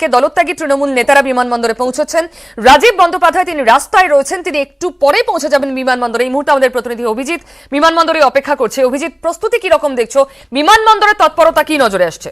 কে দলত্যাগী তৃণমূল নেতারা বিমানবন্দরে পৌঁছচ্ছেন। রাজীব বন্দ্যোপাধ্যায় তিনি রাস্তায় রয়েছেন, তিনি একটু পরে পৌঁছে যাবেন বিমানবন্দরে। এই মুহূর্তে আমাদের প্রতিনিধি অভিজিৎ বিমানবন্দরে অপেক্ষা করছে। অভিজিৎ, প্রস্তুতি কি রকম দেখছ? বিমানবন্দরের তৎপরতা কি নজরে আসছে?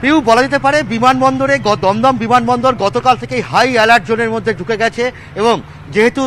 পিউ বলা যেতে পারে, বিমানবন্দরে দমদম বিমানবন্দর গতকাল থেকেই হাই অ্যালার্ট জোনের মধ্যে ঢুকে গেছে এবং যেহেতু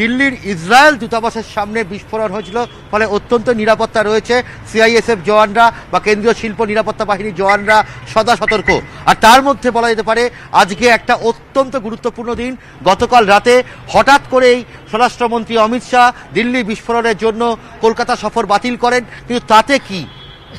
দিল্লির ইসরায়েল দূতাবাসের সামনে বিস্ফোরণ হয়েছিল, ফলে অত্যন্ত নিরাপত্তা রয়েছে সিআইএসএফ জওয়ানরা বা কেন্দ্রীয় শিল্প নিরাপত্তা বাহিনীর জওয়ানরা সদা সতর্ক। আর তার মধ্যে বলা যেতে পারে, আজকে একটা অত্যন্ত গুরুত্বপূর্ণ দিন। গতকাল রাতে হঠাৎ করেই স্বরাষ্ট্রমন্ত্রী অমিত শাহ দিল্লি বিস্ফোরণের জন্য কলকাতা সফর বাতিল করেন, কিন্তু তাতে কি?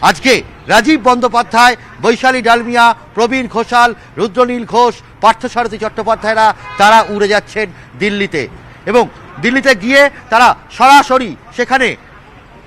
আজকে রাজীব বন্দ্যোপাধ্যায়, বৈশালী ডালমিয়া, প্রবীণ ঘোষাল, রুদ্রনীল ঘোষ, পার্থসারথী চট্টোপাধ্যায়রা তারা উড়ে যাচ্ছেন দিল্লিতে। এবং দিল্লিতে গিয়ে তারা সরাসরি সেখানে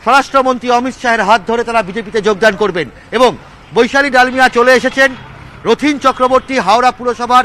স্বরাষ্ট্রমন্ত্রী অমিত শাহের হাত ধরে তারা বিজেপিতে যোগদান করবেন। এবং বৈশালী ডালমিয়া চলে এসেছেন রথিন চক্রবর্তী, হাওড়া পুরসভার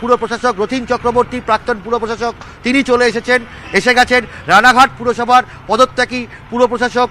পুর প্রশাসক রথিন চক্রবর্তী, প্রাক্তন পুর প্রশাসক, তিনি চলে এসেছেন। এসে গেছেন রানাঘাট পুরসভার পদত্যাগী পুর প্রশাসক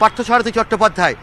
পার্থসারথী চট্টোপাধ্যায়।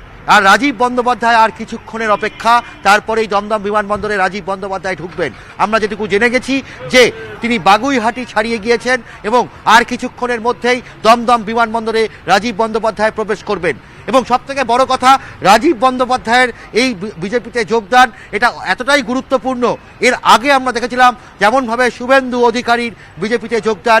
আর রাজীব বন্দ্যোপাধ্যায় আর কিছুক্ষণের অপেক্ষা, তারপরেই দমদম বিমানবন্দরে রাজীব বন্দ্যোপাধ্যায় ঢুকবেন। আমরা যেটুকু জেনে গেছি যে তিনি বাগুইহাটি ছাড়িয়ে গিয়েছেন এবং আর কিছুক্ষণের মধ্যেই দমদম বিমানবন্দরে রাজীব বন্দ্যোপাধ্যায় প্রবেশ করবেন। এবং সবথেকে বড় কথা, রাজীব বন্দ্যোপাধ্যায়ের এই বিজেপিতে যোগদান, এটা এতটাই গুরুত্বপূর্ণ। এর আগে আমরা দেখেছিলাম যেমনভাবে শুভেন্দু অধিকারীর বিজেপিতে যোগদান,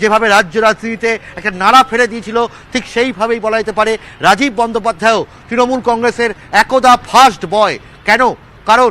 যেভাবে রাজ্য রাজনীতিতে একটা নাড়া ফেলে দিয়েছিল, ঠিক সেইভাবেই বলা যেতে পারে, রাজীব বন্দ্যোপাধ্যায়ও তৃণমূল কংগ্রেসের একদা ফার্স্ট বয় কেন? কারণ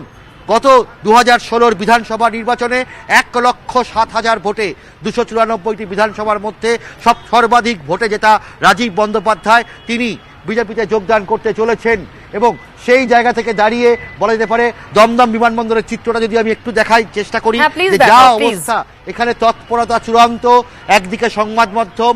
গত দু হাজার ষোলোর বিধানসভা নির্বাচনে এক লক্ষ সাত হাজার ভোটে, দুশো চুরানব্বইটি বিধানসভার মধ্যে সব সর্বাধিক ভোটে জেতা রাজীব বন্দ্যোপাধ্যায়, তিনি বিজেপিতে যোগদান করতে চলেছেন এবং সেই জায়গা থেকে দাঁড়িয়ে বলা যেতে পারে দমদম বিমানবন্দরের চিত্রটা যদি আমি একটু দেখাই চেষ্টা করি হ্যাঁ, যা অবস্থা এখানে তৎপরতা চূড়ান্ত একদিকে সংবাদ মাধ্যম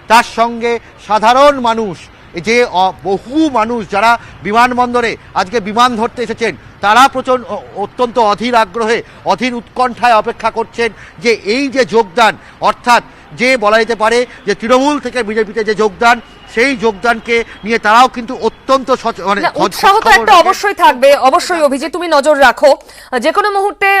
তার সঙ্গে সাধারণ মানুষ যে বহু মানুষ যারা বিমানবন্দরে আজকে বিমান ধরতে এসেছেন তারা প্রচণ্ড অত্যন্ত অধীর আগ্রহে অধীর উৎকণ্ঠায় অপেক্ষা করছেন যে এই যে যোগদান অর্থাৎ যে বলা যেতে পারে যে তৃণমূল থেকে বিজেপিতে যে যোগদান সেই যোগদানকে নিয়ে তারাও কিন্তু অত্যন্ত সচ- মানে উৎসাহ তো একটা অবশ্যই থাকবে। অবশ্যই অভিজিৎ তুমি নজর রাখো। যে কোনো মুহূর্তে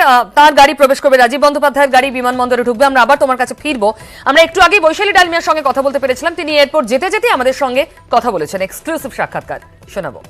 আহ, তার গাড়ি প্রবেশ করবে। রাজীব বন্দ্যোপাধ্যায়ের গাড়ি বিমানবন্দরে ঢুকবে। আমরা আবার তোমার কাছে ফিরবো। আমরা একটু আগে বৈশালী ডালমিয়ার সঙ্গে কথা বলতে পেরেছিলাম। তিনি এরপর যেতে যেতে আমাদের সঙ্গে কথা বলেছেন। এক্সক্লুসিভ সাক্ষাৎকার। শোনাবো।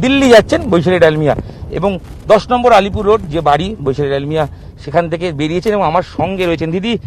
দিল্লি যাচ্ছেন বৈশালী ডালমিয়া এবং দশ নম্বর আলিপুর রোড যে বাড়ি বৈশালী ডালমিয়া সেখান থেকে বেরিয়েছেন এবং আমার সঙ্গে রয়েছেন। দিদি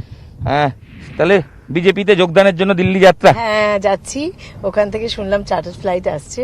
হ্যাঁ তাহলে বিজেপিতে যোগদানের জন্য দিল্লি যাত্রা। হ্যাঁ যাচ্ছি। ওখান থেকে শুনলাম চার্টার ফ্লাইট আসছে।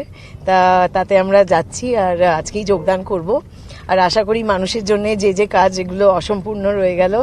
তা, তাতে আমরা যাচ্ছি আর আজকেই যোগদান করব। আর আশা করি মানুষের জন্য যে যে কাজ এগুলো অসম্পূর্ণ রয়ে গেল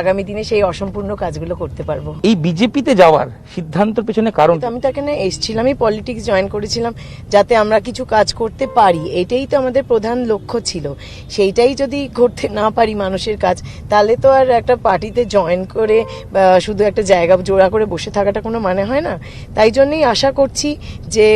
আগামী দিনে সেই অসম্পূর্ণ কাজগুলো করতে পারব। এই বিজেপিতে যাওয়ার সিদ্ধান্তের পেছনে কারণ আমি তো এখানে এসেছিলাম এসেছিলামই পলিটিক্স জয়েন করেছিলাম যাতে আমরা কিছু কাজ করতে পারি। এটাই তো আমাদের প্রধান লক্ষ্য ছিল। সেইটাই যদি করতে না পারি মানুষের কাজ তাহলে তো আর একটা পার্টিতে জয়েন করে বা শুধু একটা জায়গা জোড়া করে বসে থাকাটা কোনো মানে হয় না। তাই জন্যই আশা করছি যে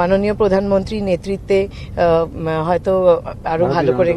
মাননীয় প্রধানমন্ত্রীর নেতৃত্বে হয়তো আরও ভালো করে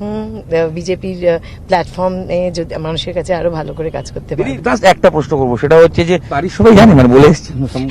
হুম বিজেপির প্ল্যাটফর্মে যদি মানুষের কাছে আরও ভালো করে কাজ করতে পারি জাস্ট একটা প্রশ্ন করব সেটা হচ্ছে যে বাড়ির সবাই জানে মানে বলে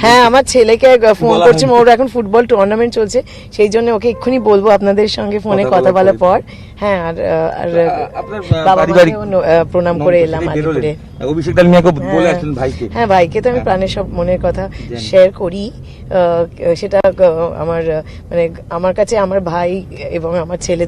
হ্যাঁ আমার ছেলেকে ফোন করছে। ওর এখন ফুটবল টুর্নামেন্ট চলছে সেই জন্য ওকে এক্ষুনি বলব আপনাদের সঙ্গে ফোনে কথা বলার পর। হ্যাঁ আর আর বাবা ন- আহ, প্রণাম করে এলাম আলিপুরে। অভিষেক বলে হ্যাঁ। আসলেন ভাইকে। হ্যাঁ ভাইকে তো আমি প্রাণের সব মনের কথা শেয়ার করি। সেটা আমার মানে আমার কাছে আমার ভাই এবং আমার ছেলে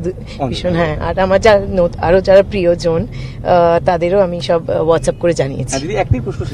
ভীষণ হ্যাঁ আর আমার যা যারা প্রিয়জন তাদেরও আমি সব হোয়াটসঅ্যাপ করে জানিয়েছি। হ্যাঁ,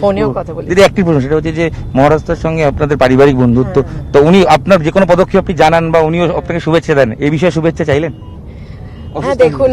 ফোনেও কথা বলি। দিদি একটি প্রশ্ন সেটা হচ্ছে যে মহারাষ্ট্রের সঙ্গে আপনাদের পারিবারিক বন্ধুত্ব তো উনি আপনার যে কোনো পদক্ষেপ আপনি জানান বা উনিও আপনাকে শুভেচ্ছা দেন এই বিষয়ে শুভেচ্ছা চাইলেন? হ্যাঁ দেখুন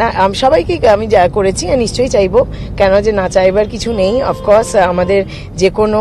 না সবাইকে আমি যা করেছি নিশ্চয়ই চাইব। কেন যে না চাইবার কিছু নেই। অফকোর্স আমাদের যে কোনো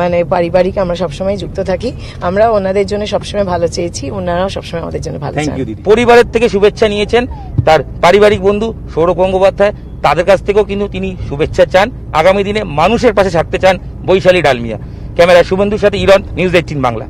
মানে পারিবারিক আমরা সবসময় যুক্ত থাকি। আমরা ওনাদের জন্য সবসময় ভালো চেয়েছি ওনারাও সবসময় আমাদের জন্য ভালো চান। পরিবারের থেকে শুভেচ্ছা নিয়েছেন তার পারিবারিক বন্ধু সৌরভ গঙ্গোপাধ্যায়। তাদের কাছ থেকেও কিন্তু তিনি শুভেচ্ছা চান। আগামী দিনে মানুষের পাশে থাকতে চান বৈশালী ডালমিয়া। ক্যামেরা শুভেন্দুর সাথে ইরন নিউজ এইটিন বাংলা।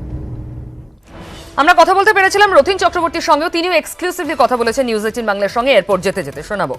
আমরা কথা বলতে পেরেছিলাম রথিন চক্রবর্তীর সঙ্গেও। তিনিও এক্সক্লুসিভলি কথা বলেছেন নিউজ এইটিন বাংলার সঙ্গে। এরপর যেতে যেতে শোনাবো।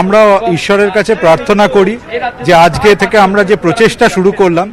আমরা ঈশ্বরের কাছে প্রার্থনা করি যে আজকে থেকে আমরা যে প্রচেষ্টা শুরু করলাম,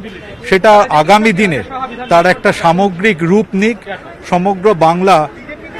সেটা আগামী দিনে তার একটা সামগ্রিক রূপ নিক। সমগ্র বাংলা,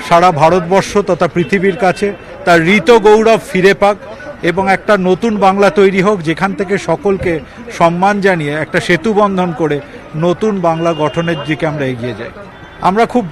সারা ভারতবর্ষ তথা পৃথিবীর কাছে তার ঋত গৌরব ফিরে পাক। এবং একটা নতুন বাংলা তৈরি হোক যেখান থেকে সকলকে সম্মান জানিয়ে একটা সেতু বন্ধন করে নতুন বাংলা গঠনের দিকে আমরা এগিয়ে যাই। আমরা খুব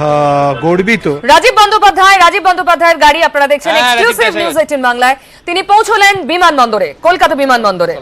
আহ, গর্বিত। রাজীব বন্দ্যোপাধ্যায় রাজীব বন্দ্যোপাধ্যায়ের গাড়ি আপনারা দেখছেন এক্সক্লুসিভ নিউজ এইটিন বাংলায়। তিনি পৌঁছলেন বিমানবন্দরে কলকাতা বিমানবন্দরে।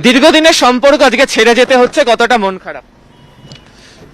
দীর্ঘদিনের সম্পর্ক আজকে ছেড়ে যেতে হচ্ছে কতটা মন খারাপ?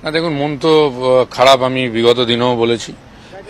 না দেখুন মন তো খারাপ আমি বিগত দিনেও বলেছি।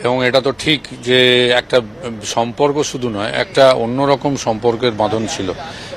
এবং এটা তো ঠিক যে একটা সম্পর্ক শুধু নয়, একটা অন্যরকম সম্পর্কের বাঁধন ছিল।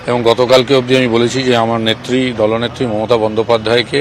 এবং গতকালকে অবধি আমি বলেছি যে আমার নেত্রী, দলনেত্রী মমতা বন্দ্যোপাধ্যায়কে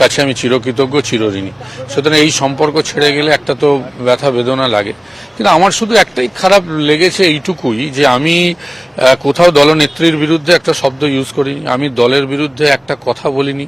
কাছে আমি চিরকৃতজ্ঞ, চিরঋণী। সুতরাং এই সম্পর্ক ছেড়ে গেলে একটা তো ব্যথা, বেদনা লাগে। কিন্তু আমার শুধু একটাই খারাপ লেগেছে এইটুকুই যে আমি কোথাও দলনেত্রীর বিরুদ্ধে একটা শব্দ ইউজ করিনি, আমি দলের বিরুদ্ধে একটা কথা বলিনি।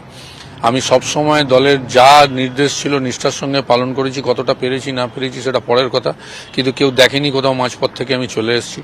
আমি সব সময় দলের যা নির্দেশ ছিল নিষ্ঠার সঙ্গে পালন করেছি, কতটা পেরেছি, না পেরেছি সেটা পরের কথা, কিন্তু কেউ দেখেনি কোথাও মাঝপথ থেকে আমি চলে এসেছি।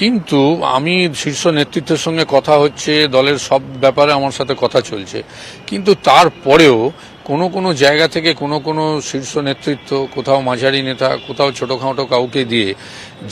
কিন্তু আমি শীর্ষ নেতৃত্বের সঙ্গে কথা হচ্ছে, দলের সব ব্যাপারে আমার সাথে কথা চলছে। কিন্তু তারপরেও কোনো কোনো জায়গা থেকে কোনো কোনো শীর্ষ নেতৃত্ব, কোথাও মাঝারি নেতা, কোথাও ছোটোখাটো কাউকে দিয়ে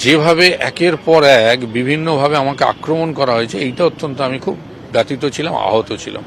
যেভাবে একের পর এক বিভিন্নভাবে আমাকে আক্রমণ করা হয়েছে, এইটা অত্যন্ত আমি খুব ব্যথিত ছিলাম, আহত ছিলাম।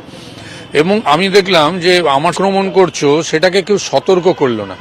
এবং আমি দেখলাম যে আমার আক্রমণ করছ, সেটাকে কেউ সতর্ক করল না।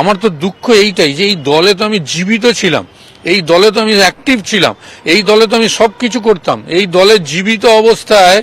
আমার তো দুঃখ এইটাই যে এই দলে তো আমি জীবিত ছিলাম, এই দলে তো আমি অ্যাক্টিভ ছিলাম, এই দলে তো আমি সব কিছু করতাম, এই দলে জীবিত অবস্থায়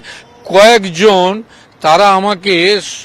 কয়েকজন তারা আমাকে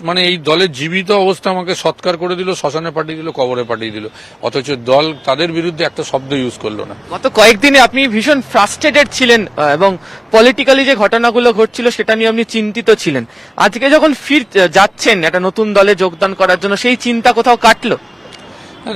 মানে এই দলের জীবিত অবস্থা আমাকে সৎকার করে দিল শ্মশানে পাঠিয়ে দিল কবরে পাঠিয়ে দিল। অথচ দল তাদের বিরুদ্ধে একটা শব্দ ইউজ করল না। গত কয়েকদিনে আপনি ভীষণ ফ্রাস্ট্রেটেড ছিলেন এবং পলিটিক্যালি যে ঘটনাগুলো ঘটছিল সেটা নিয়ে আপনি চিন্তিত ছিলেন। আজকে যখন ফির যাচ্ছেন একটা নতুন দলে যোগদান করার জন্য সেই চিন্তা কোথাও কাটলো?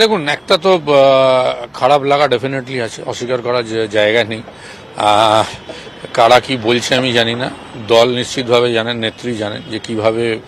দেখুন একটা তো খারাপ লাগা ডেফিনেটলি আছে অস্বীকার করার জায়গা নেই। কারা কি বলছে আমি জানি না। দল নিশ্চিতভাবে জানেন, নেত্রী জানেন যে কীভাবে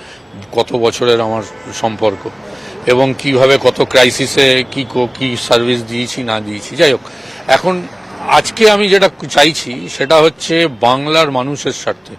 কত বছরের আমার সম্পর্ক এবং কীভাবে কত ক্রাইসিসে কি কো- কি সার্ভিস দিয়েছি, না দিয়েছি। যাই হোক, এখন আজকে আমি যেটা চাইছি সেটা হচ্ছে বাংলার মানুষের স্বার্থে।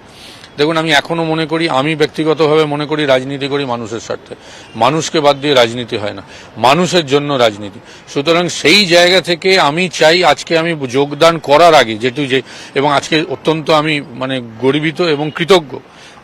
দেখুন, আমি এখনও মনে করি, আমি ব্যক্তিগতভাবে মনে করি রাজনীতি করি মানুষের স্বার্থে। মানুষকে বাদ দিয়ে রাজনীতি হয় না। মানুষের জন্য রাজনীতি। সুতরাং সেই জায়গা থেকে আমি চাই আজকে আমি যোগদান করার আগে যেটু যে এবং আজকে অত্যন্ত আমি মানে গর্বিত এবং কৃতজ্ঞ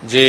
যে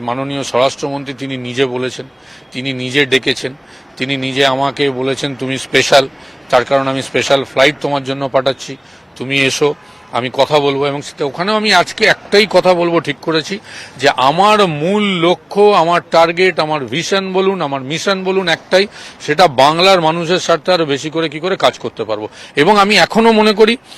মাননীয় স্বরাষ্ট্রমন্ত্রী তিনি নিজে বলেছেন, তিনি নিজে ডেকেছেন, তিনি নিজে আমাকে বলেছেন, তুমি স্পেশাল তার কারণ আমি স্পেশাল ফ্লাইট তোমার জন্য পাঠাচ্ছি। তুমি এসো আমি কথা বলব এবং ওখানেও আমি আজকে একটাই কথা বলব ঠিক করেছি যে আমার মূল লক্ষ্য, আমার টার্গেট আমার ভিশন বলুন, আমার মিশন বলুন একটাই, সেটা বাংলার মানুষের স্বার্থে আরও বেশি করে কি করে কাজ করতে পারব। এবং আমি এখনও মনে করি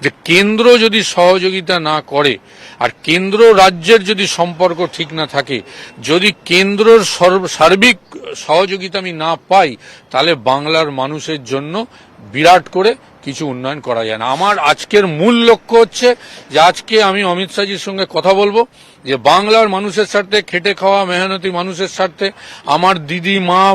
যে কেন্দ্র যদি সহযোগিতা না করে আর কেন্দ্র রাজ্যের যদি সম্পর্ক ঠিক না থাকে, যদি কেন্দ্রর সর্ব- সার্বিক সহযোগিতা আমি না পাই, তাহলে বাংলার মানুষের জন্য বিরাট করে কিছু উন্নয়ন করা যায় না। আমার আজকের মূল লক্ষ্য হচ্ছে যে আজকে আমি অমিত শাহজির সঙ্গে কথা বলব যে বাংলার মানুষের স্বার্থে, খেটে খাওয়া মেহনতি মানুষের স্বার্থে, আমার দিদি, মা,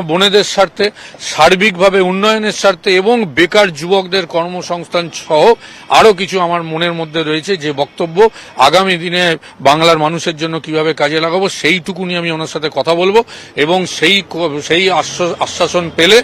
বোনেদের স্বার্থে, সার্বিকভাবে উন্নয়নের স্বার্থে এবং বেকার যুবকদের কর্মসংস্থান সহ আরও কিছু আমার মনের মধ্যে রয়েছে যে বক্তব্য আগামী দিনে বাংলার মানুষের জন্য কীভাবে কাজে লাগাবো সেইটুকুনি আমি ওনার সাথে কথা বলব এবং সেই সেই আশ্বাস- আশ্বাসন পেলে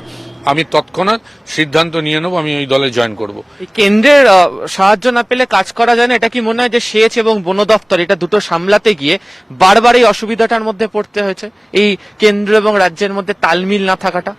আমি তৎক্ষণাৎ সিদ্ধান্ত নিয়ে নেব আমি ওই দলে জয়েন করব। কেন্দ্রের সাহায্য না পেলে কাজ করা যায় না এটা কি মনে হয় যে সেচ এবং বন দপ্তর এটা দুটো সামলাতে গিয়ে বারবার এই অসুবিধাটার মধ্যে পড়তে হয়েছে? এই কেন্দ্র এবং রাজ্যের মধ্যে তালমিল না থাকাটা?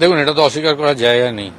দেখুন এটা তো অস্বীকার করার জায়গা নেই।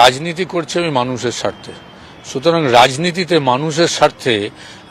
রাজনীতি করছে আমি মানুষের স্বার্থে। সুতরাং রাজনীতিতে মানুষের স্বার্থে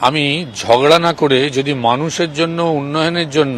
আমি ঝগড়া না করে যদি মানুষের জন্য, উন্নয়নের জন্য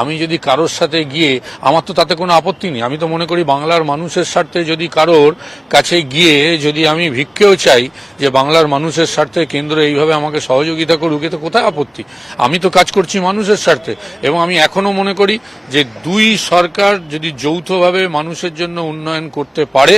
আমি যদি কারোর সাথে গিয়ে, আমার তো তাতে কোনো আপত্তি নেই। আমি তো মনে করি বাংলার মানুষের স্বার্থে যদি কারোর কাছে গিয়ে যদি আমি ভিক্ষেও চাই যে বাংলার মানুষের স্বার্থে কেন্দ্র এইভাবে আমাকে সহযোগিতা করুক, এতে কোথায় আপত্তি? আমি তো কাজ করছি মানুষের স্বার্থে এবং আমি এখনও মনে করি যে দুই সরকার যদি যৌথভাবে মানুষের জন্য উন্নয়ন করতে পারে,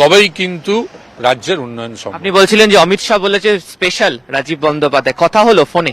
তবেই কিন্তু রাজ্যের উন্নয়ন সম্ভব। আপনি বলছিলেন যে অমিত শাহ বলেছে স্পেশাল রাজীব বন্দ্যোপাধ্যায়। কথা হলো ফোনে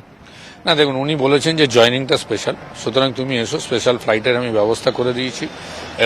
না দেখুন উনি বলেছেন যে জয়নিংটা স্পেশাল সুতরাং তুমি এসো স্পেশাল ফ্লাইটের আমি ব্যবস্থা করে দিয়েছি।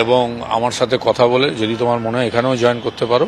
এবং আমার সাথে কথা বলে যদি তোমার মনে হয় এখানেও জয়েন করতে পারো।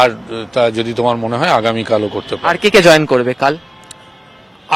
আর তা যদি তোমার মনে হয় আগামীকালও করতে পারো। আর কে কে জয়েন করবে কাল?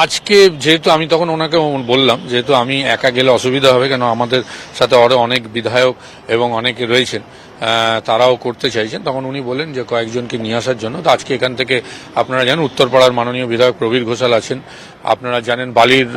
আজকে যেহেতু আমি তখন ওনাকে বললাম, যেহেতু আমি একা গেলে অসুবিধা হবে কেন, আমাদের সাথে আরও অনেক বিধায়ক এবং অনেকে রয়েছেন তারাও করতে চাইছেন। তখন উনি বলেন যে কয়েকজনকে নিয়ে আসার জন্য, তো আজকে এখান থেকে আপনারা জানেন উত্তরপাড়ার মাননীয় বিধায়ক প্রবীর ঘোষাল আছেন, আপনারা জানেন বালির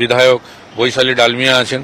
বিধায়ক বৈশালী ডালমিয়া আছেন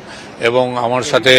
এবং আমার সাথে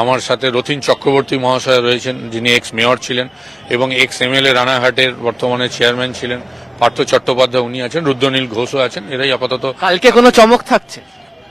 আমার সাথে রথিন চক্রবর্তী মহাশয় রয়েছেন, যিনি এক্স মেয়র ছিলেন এবং এক্স এমএলএ রানাঘাটের বর্তমানে চেয়ারম্যান ছিলেন। পার্থ চট্টোপাধ্যায় উনি আছেন রুদ্রনীল ঘোষও আছেন এরাই আপাতত কালকে কোনো চমক থাকছে?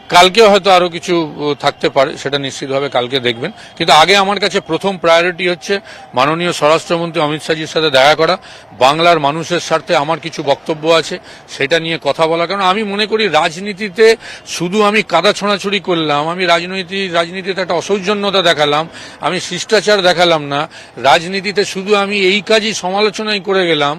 কালকে হয়তো আরও কিছু থাকতে পারে সেটা নিশ্চিতভাবে কালকে দেখবেন। কিন্তু আগে আমার কাছে প্রথম প্রায়োরিটি হচ্ছে মাননীয় স্বরাষ্ট্রমন্ত্রী অমিত শাহজির সাথে দেখা করা বাংলার মানুষের স্বার্থে আমার কিছু বক্তব্য আছে সেটা নিয়ে কথা বলা। কারণ আমি মনে করি রাজনীতিতে শুধু আমি কাদা ছোঁড়াছুড়ি করলাম আমি রাজনীতি রাজনীতিতে একটা অসৌজন্যতা দেখালাম আমি শিষ্টাচার দেখালাম না রাজনীতিতে শুধু আমি এই কাজই সমালোচনাই করে গেলাম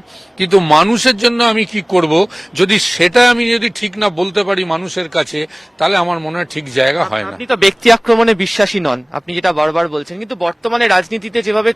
কিন্তু মানুষের জন্য আমি কি করব? যদি সেটা আমি যদি ঠিক না বলতে পারি মানুষের কাছে তাহলে আমার মনে হয় ঠিক জায়গা হয় না। আপনি তো ব্যক্তি আক্রমণে বিশ্বাসী নন আপনি যেটা বারবার বলছেন। কিন্তু বর্তমানে রাজনীতিতে যেভাবে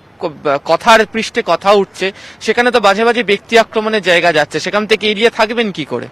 কথার পৃষ্ঠে কথা উঠছে সেখানে তো বাজে বাজে ব্যক্তি আক্রমণের জায়গা যাচ্ছে। সেখান থেকে এড়িয়ে থাকবেন কি করে?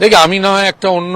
দেখি আমি না হয় একটা অন্য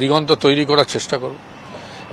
দিগন্ত তৈরি করার চেষ্টা করব।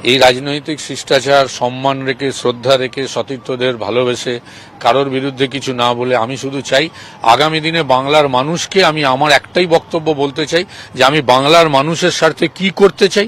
এই রাজনৈতিক শিষ্টাচার সম্মান রেখে শ্রদ্ধা রেখে সতীর্থদের ভালোবেসে কারোর বিরুদ্ধে কিছু না বলে আমি শুধু চাই, আগামী দিনে বাংলার মানুষকে আমি আমার একটাই বক্তব্য বলতে চাই যে আমি বাংলার মানুষের স্বার্থে কি করতে চাই,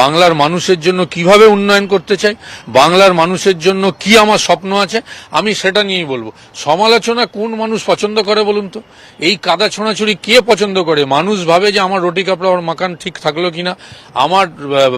বাংলার মানুষের জন্য কীভাবে উন্নয়ন করতে চাই, বাংলার মানুষের জন্য কি আমার স্বপ্ন আছে, আমি সেটা নিয়েই বলব। সমালোচনা কোন মানুষ পছন্দ করে বলুন তো? এই কাদা ছোঁড়াছুড়ি কে পছন্দ করে? মানুষ ভাবে যে আমার রুটি কাপড়, আমার মাকান ঠিক থাকল কিনা, আমার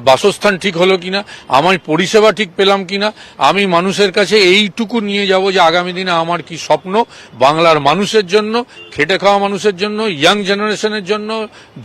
বাসস্থান ঠিক হলো কিনা, আমার পরিষেবা ঠিক পেলাম কিনা, আমি মানুষের কাছে এইটুকু নিয়ে যাব যে আগামী দিনে আমার কি স্বপ্ন। বাংলার মানুষের জন্য, খেটে খাওয়া মানুষের জন্য ইয়াং জেনারেশনের জন্য,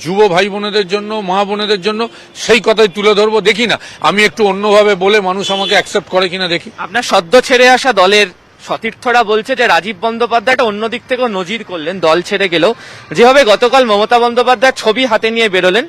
যুব ভাই বোনেদের জন্য, মা বোনেদের জন্য, সেই কথাই তুলে ধরবো। দেখি না, আমি একটু অন্যভাবে বলে মানুষ আমাকে অ্যাকসেপ্ট করে কিনা দেখি। আপনার সদ্য ছেড়ে আসা দলের সতীর্থরা বলছে যে রাজীব বন্দ্যোপাধ্যায় একটা অন্য দিক থেকেও নজির করলেন, দল ছেড়ে গেলেও। যেভাবে গতকাল মমতা বন্দ্যোপাধ্যায় ছবি হাতে নিয়ে বেরোলেন,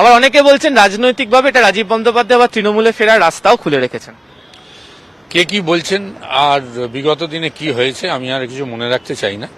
আবার অনেকে বলছেন রাজনৈতিকভাবে এটা রাজীব বন্দ্যোপাধ্যায় আবার তৃণমূলে ফেরার রাস্তাও খুলে রেখেছেন। কে কি বলছেন আর বিগত দিনে কি হয়েছে, আমি আর কিছু মনে রাখতে চাই না।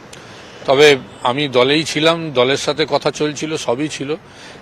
তবে আমি দলেই ছিলাম, দলের সাথে কথা চলছিল, সবই ছিল।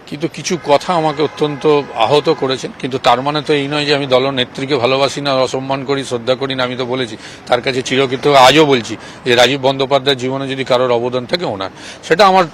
কিন্তু কিছু কথা আমাকে অত্যন্ত আহত করেছেন। কিন্তু তার মানে তো এই নয় যে আমি দল নেত্রীকে ভালোবাসি না, অসম্মান করি, শ্রদ্ধা করি না, আমি তো বলেছি। তার কাছে চিরকৃত আজও বলছি যে রাজীব বন্দ্যোপাধ্যায়ের জীবনে যদি কারোর অবদান থাকে ওনার। সেটা আমার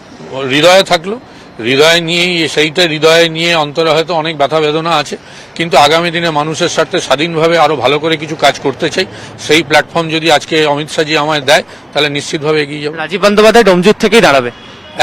হৃদয়ে থাকল। হৃদয় নিয়েই সেইটা হৃদয়ে নিয়ে অন্তরে হয়তো অনেক ব্যথা বেদনা আছে কিন্তু আগামী দিনে মানুষের স্বার্থে স্বাধীনভাবে আরও ভালো করে কিছু কাজ করতে চাই। সেই প্ল্যাটফর্ম যদি আজকে অমিত শাহজি আমায় দেয় তাহলে নিশ্চিতভাবে এগিয়ে যাবে। রাজীব বন্দ্যোপাধ্যায় ডোমজুর থেকেই দাঁড়াবে।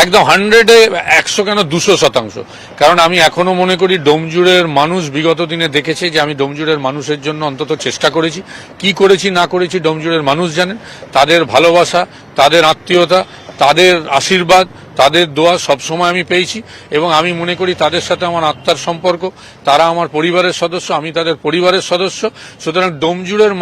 একদম হান্ড্রেডে একশো কেন দুশো শতাংশ। কারণ আমি এখনও মনে করি ডোমজুড়ের মানুষ বিগত দিনে দেখেছে যে আমি ডোমজুড়ের মানুষের জন্য অন্তত চেষ্টা করেছি। কি করেছি না করেছি ডোমজুড়ের মানুষ জানেন। তাদের ভালোবাসা তাদের আত্মীয়তা তাদের আশীর্বাদ তাদের দোয়া সবসময় আমি পেয়েছি এবং আমি মনে করি তাদের সাথে আমার আত্মার সম্পর্ক তারা আমার পরিবারের সদস্য আমি তাদের পরিবারের সদস্য। সুতরাং ডোমজুড়ের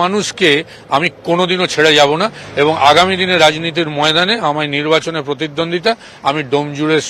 মানুষকে আমি কোনোদিনও ছেড়ে যাব না এবং আগামী দিনে রাজনীতির ময়দানে আমায় নির্বাচনে প্রতিদ্বন্দ্বিতা আমি ডোমজুড়ের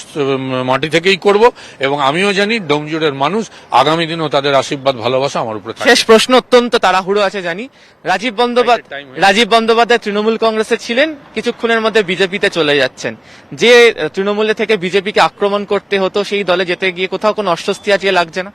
মাটি থেকেই করব এবং আমিও জানি ডোমজুড়ের মানুষ আগামী দিনেও তাদের আশীর্বাদ ভালোবাসা আমার উপরে শেষ প্রশ্ন অত্যন্ত তাড়াহুড়ো আছে জানি। রাজীব বন্দ্যোপাধ্যায় রাজীব বন্দ্যোপাধ্যায় তৃণমূল কংগ্রেসে ছিলেন কিছুক্ষণের মধ্যে বিজেপিতে চলে যাচ্ছেন। যে তৃণমূলে থেকে বিজেপিকে আক্রমণ করতে হতো, সেই দলে যেতে গিয়ে কোথাও কোনো অস্বস্তি আজকে লাগছে না?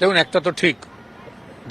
দেখুন, একটা তো ঠিক।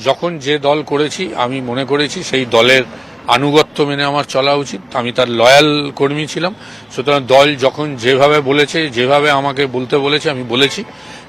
যখন যে দল করেছি, আমি মনে করেছি সেই দলের আনুগত্য মেনে আমার চলা উচিত। আমি তার লয়াল কর্মী ছিলাম। সুতরাং দল যখন যেভাবে বলেছে, যেভাবে আমাকে বলতে বলেছে, আমি বলেছি।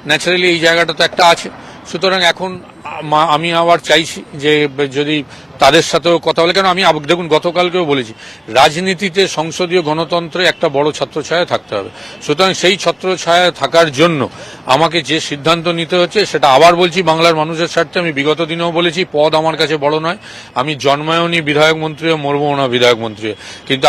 ন্যাচারালি এই জায়গাটা তো একটা আছে। সুতরাং এখন আমা- আবার চাইছি যে যদি তাদের সাথেও কথা বলে, কেন আমি দেখুন, গতকালকেও বলেছি, রাজনীতিতে সংসদীয় গণতন্ত্রে একটা বড় ছত্রছায়া থাকতে হবে। সুতরাং সেই ছত্রছায়া থাকার জন্য আমাকে যে সিদ্ধান্ত নিতে হচ্ছে, সেটা আবার বলছি, বাংলার মানুষের স্বার্থে আমি বিগত দিনেও বলেছি, পদ আমার কাছে বড় নয়, আমি জন্মায়নী বিধায়ক মন্ত্রী, মরবো না বিধায়ক মন্ত্রী। কিন্তু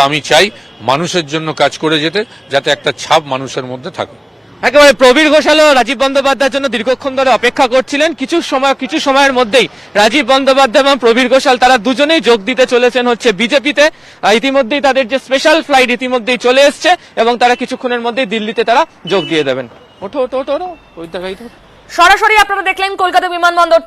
আমি চাই মানুষের জন্য কাজ করে যেতে, যাতে একটা ছাপ মানুষের মধ্যে থাকে একেবারে প্রবীর ঘোষালও রাজীব বন্দ্যোপাধ্যায়ের জন্য দীর্ঘক্ষণ ধরে অপেক্ষা করছিলেন কিছু সময় কিছু সময়ের মধ্যেই রাজীব বন্দ্যোপাধ্যায় এবং প্রবীর ঘোষাল তারা দুজনেই যোগ দিতে চলেছেন হচ্ছে বিজেপিতে ইতিমধ্যেই তাদের যে স্পেশাল ফ্লাইট ইতিমধ্যেই চলে এসছে এবং তারা কিছুক্ষণের মধ্যেই দিল্লিতে তারা যোগ দিয়ে দেবেন ওঠো ওঠো ওঠো ওঠো ওই দেখাই তো সরাসরি আপনারা দেখলেন কলকাতা বিমানবন্দর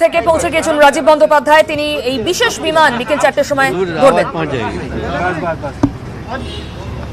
থেকে পৌঁছে গিয়েছেন রাজীব বন্দ্যোপাধ্যায় তিনি এই বিশেষ বিমান বিকেল চারটের সময় ধরবেন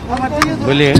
बोलिए।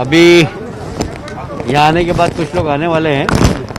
अभी यहाँ आने के बाद कुछ लोग आने वाले हैं।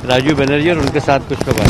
राजू बनर्जी और उनके साथ कुछ लोग आए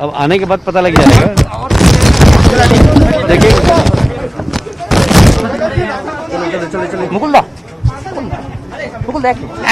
अब आने के बाद पता लग जाएगा। देखिए।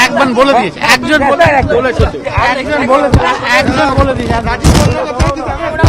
একবার বলে দিয়েছে একজন বলে বলেছে তো। একজন বলে একজন বলে দিয়েছে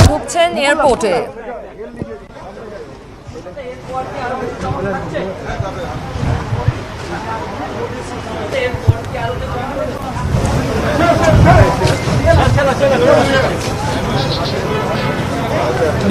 ঢুকছেন এয়ারপোর্টে।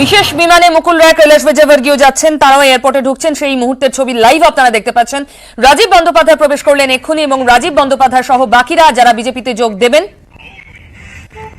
বিশেষ বিমানে মুকুল রায়, কৈলাস বিজয়বর্গীয় যাচ্ছেন, তারাও এয়ারপোর্টে ঢুকছেন। সেই মুহূর্তের ছবি লাইভ আপনারা দেখতে পাচ্ছেন। রাজীব বন্দ্যোপাধ্যায় প্রবেশ করলেন এক্ষুনি এবং রাজীব বন্দ্যোপাধ্যায় সহ বাকিরা যারা বিজেপিতে যোগ দেবেন,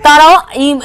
তারাও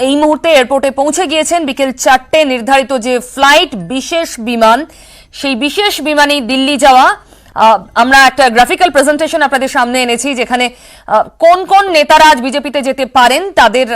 এই মুহূর্তে এয়ারপোর্টে পৌঁছে গিয়েছেন। বিকেল চারটে নির্ধারিত যে ফ্লাইট বিশেষ বিমান, সেই বিশেষ বিমানে দিল্লি যাওয়া আমরা একটা গ্রাফিক্যাল প্রেজেন্টেশন আপনাদের সামনে এনেছি, যেখানে কোন কোন নেতারা আজ বিজেপিতে যেতে পারেন, তাদের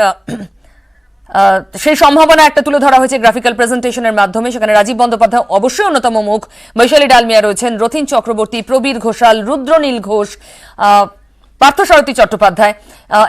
সেই সম্ভাবনা একটা তুলে ধরা হয়েছে গ্রাফিক্যাল প্রেজেন্টেশনের মাধ্যমে। সেখানে রাজীব বন্দ্যোপাধ্যায় অবশ্যই অন্যতম মুখ। বৈশালী ডালমিয়া রয়েছেন, রথিন চক্রবর্তী, প্রবীর ঘোষাল, রুদ্রনীল ঘোষ পার্থসারথী চট্টোপাধ্যায়।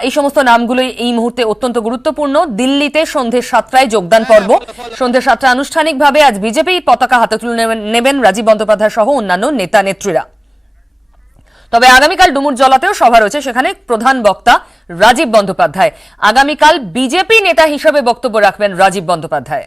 এই সমস্ত নামগুলোই এই মুহূর্তে অত্যন্ত গুরুত্বপূর্ণ। দিল্লিতে সন্ধে সাতটায় যোগদান পর্ব। সন্ধে সাতটা আনুষ্ঠানিকভাবে আজ বিজেপি পতাকা হাতে তুলে নেবেন রাজীব বন্দ্যোপাধ্যায় সহ অন্যান্য নেতা নেত্রীরা তবে আগামীকাল ডুমুর জলাতেও সভা রয়েছে সেখানে প্রধান বক্তা রাজীব বন্দ্যোপাধ্যায়। আগামীকাল বিজেপি নেতা হিসেবে বক্তব্য রাখবেন রাজীব বন্দ্যোপাধ্যায়।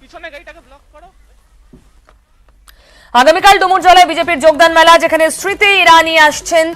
পিছনে গাড়িটাকে ব্লক করো। আগামীকাল ডুমুরজলায় বিজেপির যোগদান মেলা যেখানে স্মৃতি ইরানি আসছেন।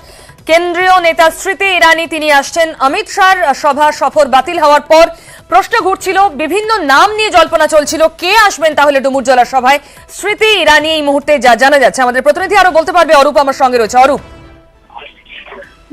কেন্দ্রীয় নেতা স্মৃতি ইরানি তিনি আসছেন। অমিত শাহর সভা সফর বাতিল হওয়ার পর প্রশ্ন ঘুরছিল, বিভিন্ন নাম নিয়ে জল্পনা চলছিল। কে আসবেন তাহলে ডুমুরজলার সভায়? স্মৃতি ইরানি এই মুহূর্তে যা জানা যাচ্ছে। আমাদের প্রতিনিধি আরও বলতে পারবে, অরূপ আমার সঙ্গে রয়েছে। অরূপ।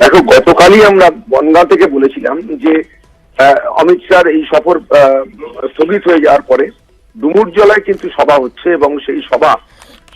দেখো, গতকালই আমরা বনগাঁ থেকে বলেছিলাম যে অমিত শাহর এই সফর স্থগিত হয়ে যাওয়ার পরে ডুমুর জলায় কিন্তু সভা হচ্ছে এবং সেই সভা,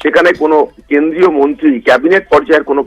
সেখানে কোনো কেন্দ্রীয় মন্ত্রী, ক্যাবিনেট পর্যায়ের কোনো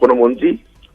কোনো মন্ত্রী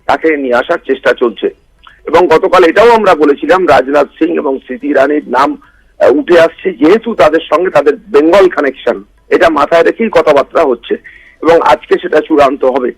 তাকে নিয়ে আসার চেষ্টা চলছে। এবং গতকাল এটাও আমরা বলেছিলাম, রাজনাথ সিং এবং স্মৃতি ইরানির নাম উঠে আসছে যেহেতু তাদের সঙ্গে তাদের বেঙ্গল কানেকশন এটা মাথায় রেখেই কথাবার্তা হচ্ছে এবং আজকে সেটা চূড়ান্ত হবে।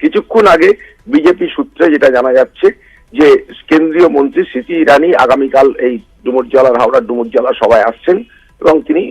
কিছুক্ষণ আগে বিজেপি সূত্রে যেটা জানা যাচ্ছে যে কেন্দ্রীয় মন্ত্রী স্মৃতি ইরানি আগামীকাল এই ডুমুরজলার, হাওড়ার ডুমুরজলা সবাই আসছেন এবং তিনি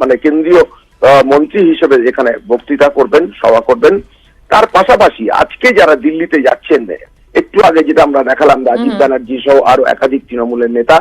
মানে কেন্দ্রীয় মন্ত্রী হিসেবে এখানে বক্তৃতা করবেন, সভা করবেন, তার পাশাপাশি আজকে যারা দিল্লিতে যাচ্ছেন একটু আগে যেটা আমরা দেখালাম রাজীব ব্যানার্জি সহ আরও একাধিক তৃণমূলের নেতা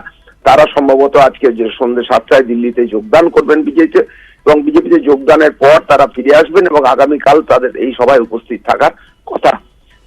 তারা সম্ভবত আজকে যে সন্ধ্যে সাতটায় দিল্লিতে যোগদান করবেন বিজেপিতে এবং বিজেপিতে যোগদানের পর তারা ফিরে আসবেন এবং আগামীকাল তাদের এই সভায় উপস্থিত থাকার কথা।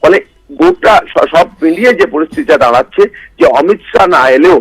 ফলে গোটা সব মিলিয়ে যে পরিস্থিতিটা দাঁড়াচ্ছে যে অমিত শাহ না এলেও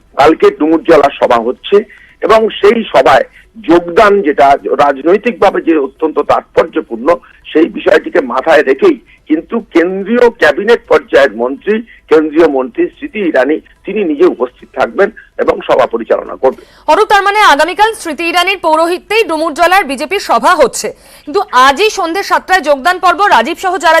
কালকে ডুমুরজলা সভা হচ্ছে এবং সেই সভায় যোগদান যেটা রাজনৈতিকভাবে যে অত্যন্ত তাৎপর্যপূর্ণ, সেই বিষয়টিকে মাথায় রেখেই কিন্তু কেন্দ্রীয় ক্যাবিনেট পর্যায়ের মন্ত্রী, কেন্দ্রীয় মন্ত্রী স্মৃতি ইরানি তিনি নিজে উপস্থিত থাকবেন এবং সভা পরিচালনা করবেন। অরূপ, তার মানে আগামীকাল স্মৃতি ইরানির পৌরোহিত্যেই ডুমুরজলার বিজেপির সভা হচ্ছে। কিন্তু আজই সন্ধ্যে সাতটায় যোগদান পর্ব, রাজীব সহ যারা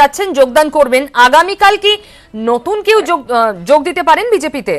যাচ্ছেন যোগদান করবেন। আগামীকাল কি নতুন কেউ যোগ দিতে পারেন বিজেপিতে?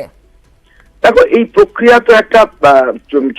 দেখো, এই প্রক্রিয়া তো একটা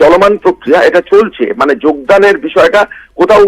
চলমান প্রক্রিয়া, এটা চলছে। মানে যোগদানের বিষয়টা কোথাও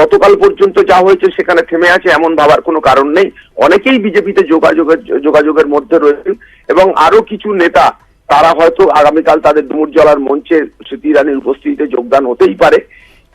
গতকাল পর্যন্ত যা হয়েছে সেখানে থেমে আছে, এমন ভাবার কোনো কারণ নেই। অনেকেই বিজেপিতে যোগাযোগের যোগাযোগের মধ্যে রয়েছেন, এবং আরও কিছু নেতা, তারা হয়তো আগামীকাল তাদের ডুমুর জলার মঞ্চে স্মৃতি ইরানির উপস্থিতিতে যোগদান হতেই পারে।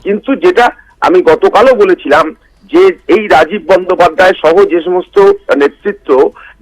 কিন্তু যেটা আমি গতকালও বলেছিলাম, যে এই রাজীব বন্দ্যোপাধ্যায় সহ যে সমস্ত নেতৃত্ব,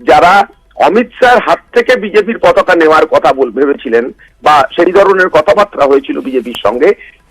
যারা অমিত শাহর হাত থেকে বিজেপির পতাকা নেওয়ার কথা বল ভেবেছিলেন বা সেই ধরনের কথাবার্তা হয়েছিল বিজেপির সঙ্গে।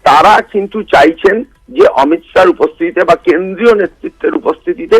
তারা কিন্তু চাইছেন যে অমিত শাহর উপস্থিতিতে বা কেন্দ্রীয় নেতৃত্বের উপস্থিতিতে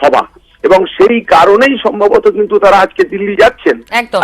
সভা। এবং সেই কারণেই সম্ভবত কিন্তু তারা আজকে দিল্লি যাচ্ছেন।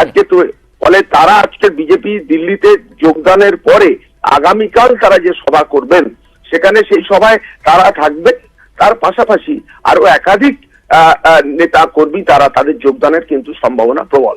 আজকে তো ফলে তারা আজকে বিজেপি দিল্লিতে যোগদানের পরে আগামীকাল তারা যে সভা করবেন সেখানে সেই সভায় তারা থাকবে তার পাশাপাশি আরও একাধিক নেতা কর্মী তারা তাদের যোগদানের কিন্তু সম্ভাবনা প্রবল।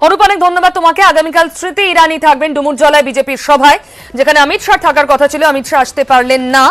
অনুপ অনেক ধন্যবাদ তোমাকে। আগামীকাল স্মৃতি ইরানি থাকবেন ডুমুরজলায় বিজেপির সভায়, যেখানে অমিত শাহ থাকার কথা ছিল, অমিত শাহ আসতে পারলেন না।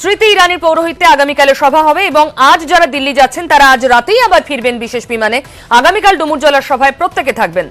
স্মৃতি ইরানির পৌরোহিত্যে আগামীকালে সভা হবে এবং আজ যারা দিল্লি যাচ্ছেন, তারা আজ রাতেই আবার ফিরবেন বিশেষ বিমানে। আগামীকাল ডুমুরজলার সভায় প্রত্যেকে থাকবেন।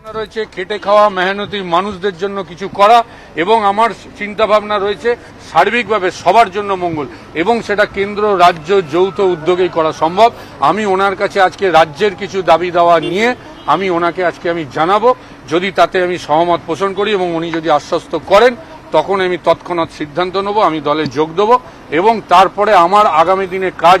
রয়েছে, খেটে খাওয়া, মেহনতি মানুষদের জন্য কিছু করা এবং আমার চিন্তা ভাবনা রয়েছে সার্বিকভাবে সবার জন্য মঙ্গল এবং সেটা কেন্দ্র, রাজ্য, যৌথ উদ্যোগেই করা সম্ভব। আমি ওনার কাছে আজকে রাজ্যের কিছু দাবি দাওয়া নিয়ে আমি ওনাকে আজকে আমি জানাব। যদি তাতে আমি সহমত পোষণ করি এবং উনি যদি আশ্বস্ত করেন, তখন আমি তৎক্ষণাৎ সিদ্ধান্ত নেব, আমি দলে যোগ দেবো এবং তারপরে আমার আগামী দিনে কাজ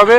হবে।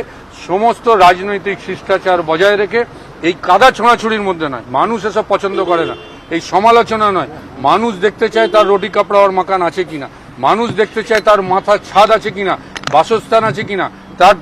সমস্ত রাজনৈতিক শিষ্টাচার বজায় রেখে এই কাদা ছোঁড়াছুড়ির মধ্যে নয়। মানুষ এসব পছন্দ করে না। এই সমালোচনা নয়। মানুষ দেখতে চায় তার রুটি কাপড়া আর মাকান আছে কিনা। মানুষ দেখতে চায় তার মাথার ছাদ আছে কিনা, বাসস্থান আছে কিনা, তার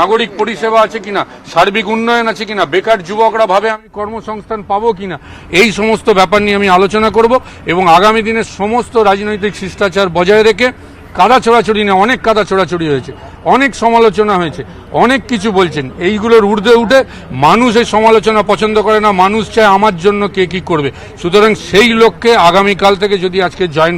নাগরিক পরিষেবা আছে কিনা, সার্বিক উন্নয়ন আছে কিনা, বেকার যুবকরা ভাবে আমি কর্মসংস্থান পাবো কিনা। এই সমস্ত ব্যাপার নিয়ে আমি আলোচনা করব এবং আগামী দিনের সমস্ত রাজনৈতিক শিষ্টাচার বজায় রেখে কাদা ছোড়াছড়ি না অনেক কাদা ছোড়াছড়ি হয়েছে অনেক সমালোচনা হয়েছে অনেক কিছু বলছেন। এইগুলোর ঊর্ধ্বে উঠে মানুষ এই সমালোচনা পছন্দ করে না মানুষ চায় আমার জন্য কে কি করবে। সুতরাং সেই লক্ষ্যে আগামীকাল থেকে যদি আজকে জয়েন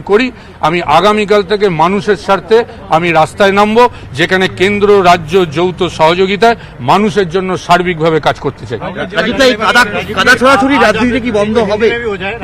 করি আমি আগামীকাল থেকে মানুষের স্বার্থে আমি রাস্তায় নামবো যেখানে কেন্দ্র রাজ্য যৌথ সহযোগিতায় মানুষের জন্য সার্বিকভাবে কাজ করতে চাই।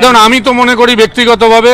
যেমন আমি তো মনে করি ব্যক্তিগতভাবে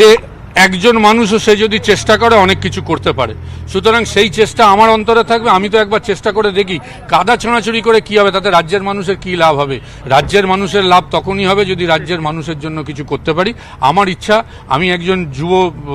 যে একজন মানুষও সে যদি চেষ্টা করে, অনেক কিছু করতে পারে। সুতরাং সেই চেষ্টা আমার অন্তরে থাকবে, আমি তো একবার চেষ্টা করে দেখি, কাদা ছোঁড়াছুড়ি করে কি হবে, তাতে রাজ্যের মানুষের কি লাভ হবে? রাজ্যের মানুষের লাভ তখনই হবে যদি রাজ্যের মানুষের জন্য কিছু করতে পারি। আমার ইচ্ছা, আমি একজন যুব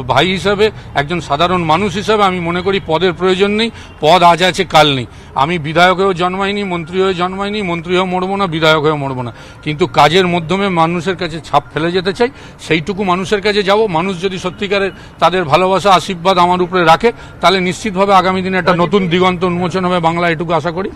ভাই হিসাবে, একজন সাধারণ মানুষ হিসাবে আমি মনে করি পদের প্রয়োজন নেই, পদ আজ আছে, কাল নেই। আমি বিধায়ক হয়েও জন্মাইনি মন্ত্রী হয়ে জন্মাইনি মন্ত্রী হয়েও মরবো না বিধায়ক হয়েও মরবো না। কিন্তু কাজের মাধ্যমে মানুষের কাছে ছাপ ফেলে যেতে চাই সেইটুকু মানুষের কাছে যাব। মানুষ যদি সত্যিকারের তাদের ভালোবাসা আশীর্বাদ আমার উপরে রাখে তাহলে নিশ্চিতভাবে আগামী দিনে একটা নতুন দিগন্ত উন্মোচন হবে বাংলা এটুকু আশা করি।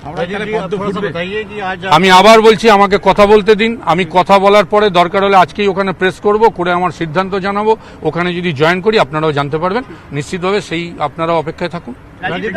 আমি আবার বলছি আমাকে কথা বলতে দিন। আমি কথা বলার পরে দরকার হলে আজকেই ওখানে প্রেস করব করে আমার সিদ্ধান্ত জানাব। ওখানে যদি জয়েন করি আপনারাও জানতে পারবেন। নিশ্চিতভাবে সেই আপনারাও অপেক্ষায় থাকুন। Thank you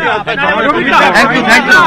thank you.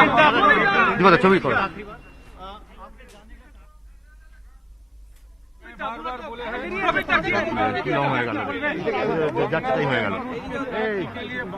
ছবি করো।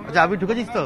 আচ্ছা আমি ঢুকেছিস তো?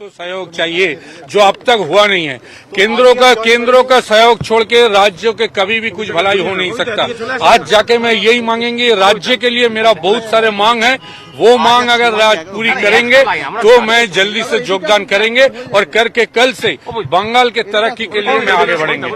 तो सहयोग चाहिए, जो अब तक हुआ नहीं है। केंद्रों का केंद्रों का सहयोग छोड़ के राज्यों के कभी भी कुछ भलाई हो नहीं सकता। आज जाके मैं यही मांगेंगे, राज्य के लिए मेरा बहुत सारे मांग है। वो मांग अगर राज पूरी करेंगे तो मैं जल्दी से योगदान करेंगे और करके कल से बंगाल के तरक्की के लिए मैं आगे बढ़ेंगे।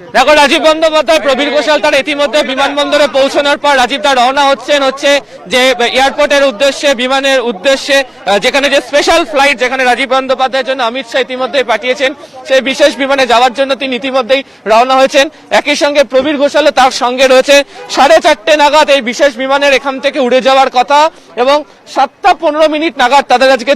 দেখো, রাজীব বন্দ্যোপাধ্যায়, প্রবীর ঘোষাল তার ইতিমধ্যে বিমানবন্দরে পৌঁছানোর পর রাজীব তার রওনা হচ্ছেন হচ্ছে যে এয়ারপোর্টের উদ্দেশ্যে, বিমানের উদ্দেশ্যে যেখানে যে স্পেশাল ফ্লাইট যেখানে রাজীব বন্দ্যোপাধ্যায়ের জন্য অমিত শাহ ইতিমধ্যে পাঠিয়েছেন, সেই বিশেষ বিমানে যাওয়ার জন্য তিনি ইতিমধ্যেই রওনা হয়েছেন। একই সঙ্গে প্রবীর ঘোষালও তার সঙ্গে রয়েছে। সাড়ে চারটে নাগাদ এই বিশেষ বিমানের এখান থেকে উড়ে যাওয়ার কথা এবং সাতটা পনেরো মিনিট নাগাদ তাদের আজকে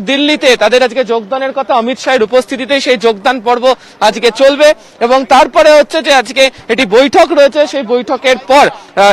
দিল্লিতে, তাদের আজকে যোগদানের কথা অমিত শাহের উপস্থিতিতে সেই যোগদান পর্ব আজকে চলবে এবং তারপরে হচ্ছে যে আজকে এটি বৈঠক রয়েছে। সেই বৈঠকের পর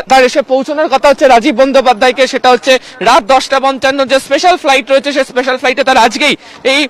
তার এসে পৌঁছানোর কথা হচ্ছে রাজীব বন্দ্যোপাধ্যায়কে। সেটা হচ্ছে রাত দশটা পঞ্চান্ন। যে স্পেশাল ফ্লাইট রয়েছে, সেই স্পেশাল ফ্লাইটে তার আজকেই এই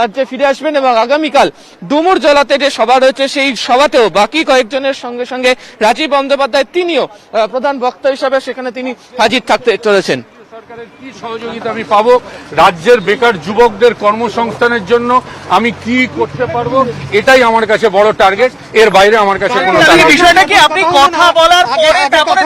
রাজ্যে ফিরে আসবেন এবং আগামীকাল ডুমুর জলাতে যে সভা রয়েছে, সেই সভাতেও বাকি কয়েকজনের সঙ্গে সঙ্গে রাজীব বন্দ্যোপাধ্যায়, তিনিও প্রধান বক্তা হিসাবে সেখানে তিনি হাজির থাকতে চলেছেন। সরকারের কি সহযোগিতা আমি পাবো? রাজ্যের বেকার যুবকদের কর্মসংস্থানের জন্য আমি কি করতে পারব? এটাই আমার কাছে বড় টার্গেট এর বাইরে আমার কাছে কোনো বিষয়টা কি আপনি কথা বলার পরে তারপরে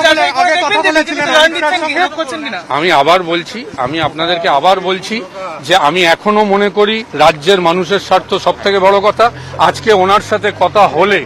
আমি আবার বলছি আমি আপনাদেরকে আবার বলছি যে আমি এখনও মনে করি রাজ্যের মানুষের স্বার্থ সব থেকে বড় কথা। আজকে ওনার সাথে কথা হলে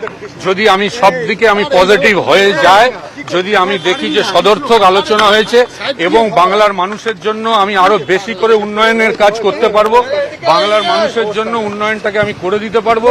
যদি আমি সব দিকে আমি পজিটিভ হয়ে যায় যদি আমি দেখি যে সদর্থক আলোচনা হয়েছে এবং বাংলার মানুষের জন্য আমি আরও বেশি করে উন্নয়নের কাজ করতে পারব। বাংলার মানুষের জন্য উন্নয়নটাকে আমি করে দিতে পারব।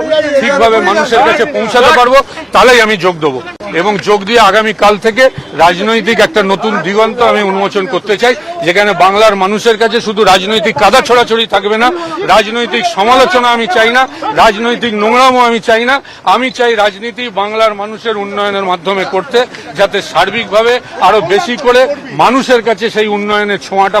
ঠিকভাবে মানুষের কাছে পৌঁছাতে পারব। তাহলেই আমি যোগ দেবো। এবং যোগ দিয়ে আগামী কাল থেকে রাজনৈতিক একটা নতুন দিগন্ত আমি উন্মোচন করতে চাই যেখানে বাংলার মানুষের কাছে শুধু রাজনৈতিক কাদা ছড়াছড়ি থাকবে না রাজনৈতিক সমালোচনা আমি চাই না রাজনৈতিক নোংরামও আমি চাই না আমি চাই রাজনীতি বাংলার মানুষের উন্নয়নের মাধ্যমে করতে যাতে সার্বিকভাবে আরও বেশি করে মানুষের কাছে সেই উন্নয়নের ছোঁয়াটা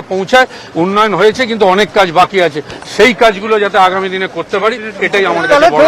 পৌঁছায়। উন্নয়ন হয়েছে কিন্তু অনেক কাজ বাকি আছে। সেই কাজগুলো যাতে আগামী দিনে করতে পারি এটাই আমার কাছে বড়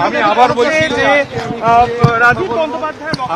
আমি আবার বলছি যে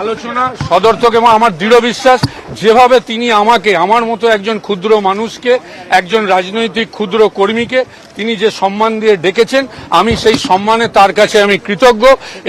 আলোচনা সদর্থক এবং আমার দৃঢ় বিশ্বাস যেভাবে তিনি আমাকে আমার মতো একজন ক্ষুদ্র মানুষকে একজন রাজনৈতিক ক্ষুদ্র কর্মীকে তিনি যে সম্মান দিয়ে ডেকেছেন আমি সেই সম্মানে তার কাছে আমি কৃতজ্ঞ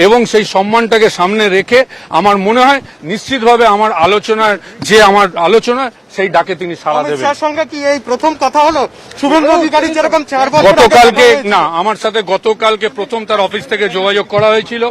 এবং সেই সম্মানটাকে সামনে রেখে আমার মনে হয় নিশ্চিতভাবে আমার আলোচনার যে আমার আলোচনা সেই ডাকে তিনি সাড়া দেবেন। সঙ্গে কি এই প্রথম কথা হলো? শুভেন্দু অধিকারী যেরকম চার বছর গতকালকে না আমার সাথে গতকালকে প্রথম তার অফিস থেকে যোগাযোগ করা হয়েছিল।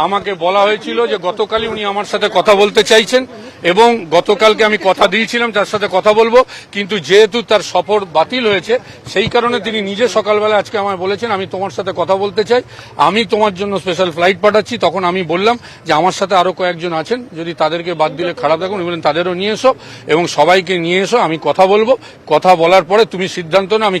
আমাকে বলা হয়েছিল যে গতকালই উনি আমার সাথে কথা বলতে চাইছেন। এবং গতকালকে আমি কথা দিয়েছিলাম, তার সাথে কথা বলব, কিন্তু যেহেতু তার সফর বাতিল হয়েছে, সেই কারণে তিনি নিজে সকালবেলা আজকে আমায় বলেছেন, আমি তোমার সাথে কথা বলতে চাই। আমি তোমার জন্য স্পেশাল ফ্লাইট পাঠাচ্ছি, তখন আমি বললাম যে আমার সাথে আরও কয়েকজন আছেন, যদি তাদেরকে বাদ দিলে খারাপ দেখুন উনি বললেন তাদেরও নিয়ে এসো, এবং সবাইকে নিয়ে এসো, আমি কথা বলব। কথা বলার পরে তুমি সিদ্ধান্ত না আমি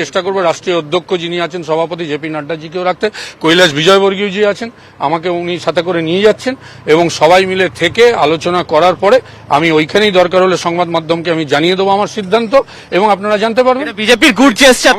চেষ্টা করব, রাষ্ট্রীয় অধ্যক্ষ যিনি আছেন, সভাপতি জেপি নাড্ডাজিকেও রাখতে, কৈলাস বিজয়বর্গীয়জি আছেন, আমাকে উনি সাথে করে নিয়ে যাচ্ছেন, এবং সবাই মিলে থেকে আলোচনা করার পরে আমি ওইখানেই দরকার হলে সংবাদ মাধ্যমকে আমি জানিয়ে দেবো আমার সিদ্ধান্ত এবং আপনারা জানতে পারবেন। বিজেপির গুড চেষ্টা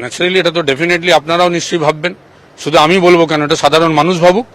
ন্যাচারালি এটা তো ডেফিনেটলি আপনারাও নিশ্চয়ই ভাববেন। শুধু আমি বলব কেন এটা সাধারণ মানুষ ভাবুক।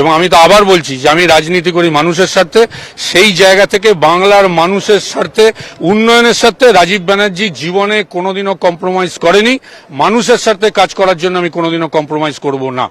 এবং আমি তো আবার বলছি যে আমি রাজনীতি করি মানুষের স্বার্থে সেই জায়গা থেকে বাংলার মানুষের স্বার্থে উন্নয়নের স্বার্থে রাজীব ব্যানার্জি জীবনে কোনোদিনও কম্প্রোমাইজ করেনি। মানুষের স্বার্থে কাজ করার জন্য আমি কোনোদিনও কম্প্রোমাইজ করব না।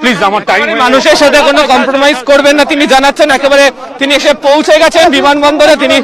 প্লিজ আমার টাইম মানুষের সাথে কোনো কম্প্রোমাইজ করবেন না তিনি জানাচ্ছেন একেবারে তিনি এসে পৌঁছে গেছেন বিমানবন্দরে তিনি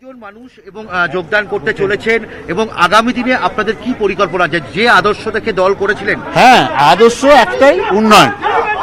এতজন মানুষ এবং যোগদান করতে চলেছেন এবং আগামী দিনে আপনাদের কি পরিকল্পনা আছে? যে আদর্শ থেকে দল করেছিলেন? হ্যাঁ আদর্শ একটাই উন্নয়ন,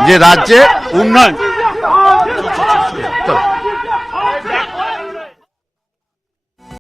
যে রাজ্যে উন্নয়ন।